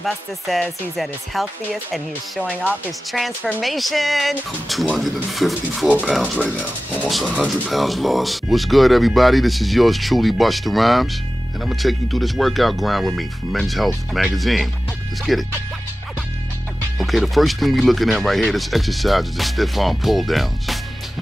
Busta says he's at his healthiest and he is showing off his transformation. I'm 254 pounds right now, almost 100 pounds lost. What's good, everybody? This is yours truly, Busta Rhymes, and I'm gonna take you through this workout grind with me from Men's Health Magazine. Let's get it. Okay, the first thing we're looking at right here, this exercise is the stiff arm pull downs.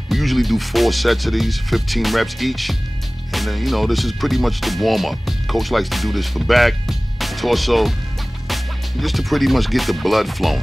We usually do four sets of these, 15 reps each. And then, you know, this is pretty much the warm up. Coach likes to do this for back, torso, just to pretty much get the blood flowing.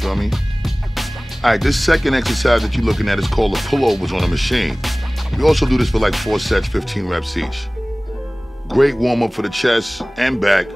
Feel me? All right, this second exercise that you're looking at is called the pullovers on a machine. We also do this for like four sets, 15 reps each. Great warm up for the chest and back.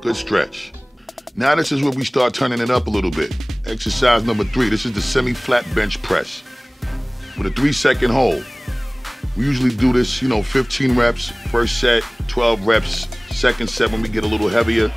Good stretch. Now this is where we start turning it up a little bit. Exercise number three. This is the semi-flat bench press with a three second hold. We usually do this, you know, 15 reps, first set, 12 reps, second set when we get a little heavier,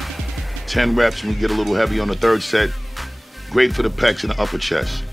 10 reps when we get a little heavy on the third set. Great for the pecs and the upper chest.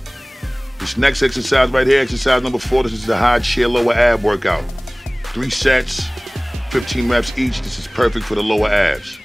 This next exercise right here, exercise number four, this is the high chair lower ab workout. Three sets, 15 reps each. This is perfect for the lower abs.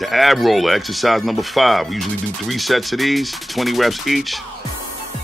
The ab roller, exercise number five. We usually do three sets of these, 20 reps each.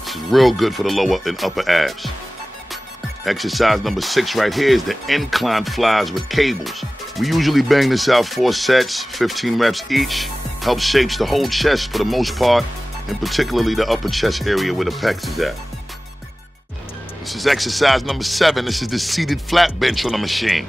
This is real good for the lower and upper abs. Exercise number six right here is the incline flies with cables. We usually bang this out four sets, 15 reps each. Helps shapes the whole chest for the most part, and particularly the upper chest area where the pecs is at. This is exercise number seven. This is the seated flat bench on the machine.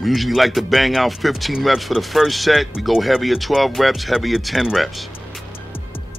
We usually like to bang out 15 reps for the first set. We go heavier 12 reps, heavier 10 reps.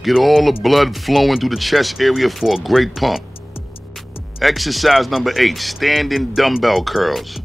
Get all the blood flowing through the chest area for a great pump. Exercise number eight, standing dumbbell curls.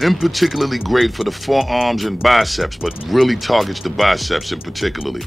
In particularly great for the forearms and biceps, but really targets the biceps in particularly.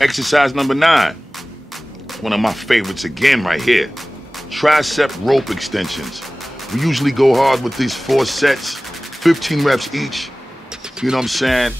Exercise number nine, one of my favorites again right here. Tricep rope extensions. We usually go hard with these four sets, 15 reps each. You know what I'm saying?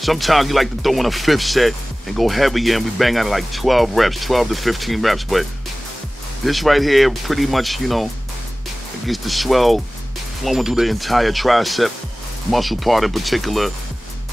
Sometimes you like to throw in a fifth set and go heavier and we bang out like 12 reps, 12 to 15 reps, but this right here, pretty much, you know, it gets the swell flowing through the entire tricep muscle part in particular.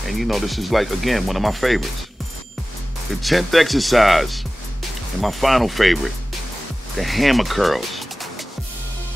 And you know, this is like, again, one of my favorites. The 10th exercise, and my final favorite, the hammer curls.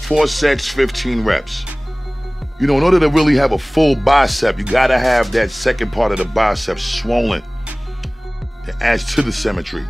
Four sets, 15 reps. You know, in order to really have a full bicep, you gotta have that second part of the bicep swollen. It adds to the symmetry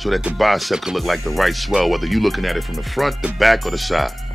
so that the bicep can look like the right swell, whether you're looking at it from the front, the back, or the side.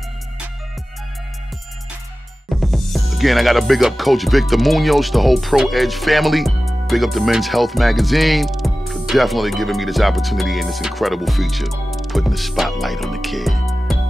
Again, I got to big up Coach Victor Munoz, the whole Pro Edge family. Big up the Men's Health Magazine for definitely giving me this opportunity and this incredible feature, putting the spotlight on the kid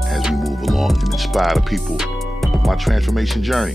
as we move along and inspire the people on my transformation journey.